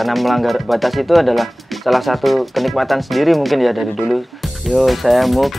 karena melanggar batas itu adalah salah satu kenikmatan sendiri mungkin ya dari dulu. Yo saya muk.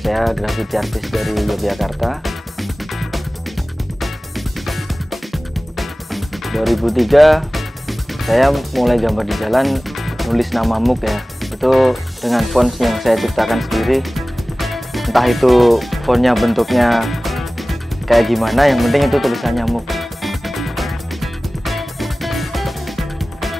Saya graffiti artis dari Yogyakarta. 2003 saya mulai gambar di jalan nulis nama muk ya. Itu dengan fonts yang saya ciptakan sendiri. Entah itu fontnya bentuknya kayak gimana yang penting itu tulisannya muk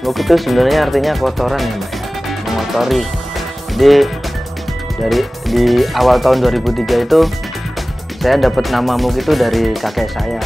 muk itu sebenarnya artinya kotoran ya mbak ya. Mengotori. Jadi dari di awal tahun 2003 itu saya dapat nama muk itu dari kakek saya.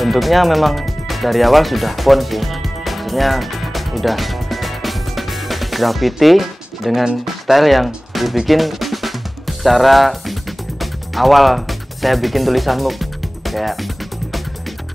Bentuknya memang dari awal sudah font sih. Maksudnya udah graffiti dengan style yang dibikin secara awal saya bikin tulisan muk. Kayak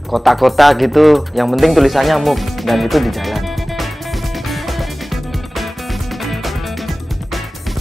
kota-kota gitu. Yang penting tulisannya muk dan itu di jalan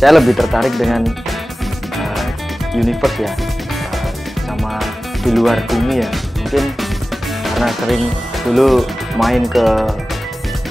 saya lebih tertarik dengan uh, universe ya uh, sama di luar bumi ya. Mungkin karena sering dulu main ke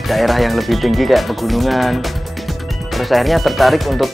daerah yang lebih tinggi kayak pegunungan. Terus akhirnya tertarik untuk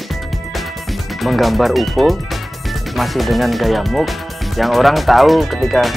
menggambar UFO masih dengan gaya MUK yang orang tahu ketika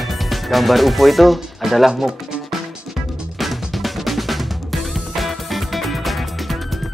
gambar UFO itu adalah MUK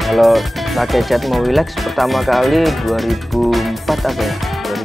kalau pakai cat Mowilex pertama kali 2004 apa ya?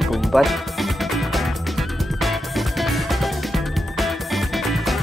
2004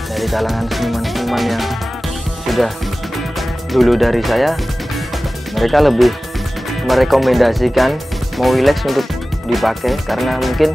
dari kalangan seniman-seniman yang sudah dulu dari saya mereka lebih merekomendasikan Mowilex untuk dipakai karena mungkin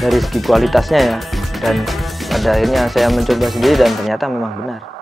dari segi kualitasnya ya dan pada akhirnya saya mencoba sendiri dan ternyata memang benar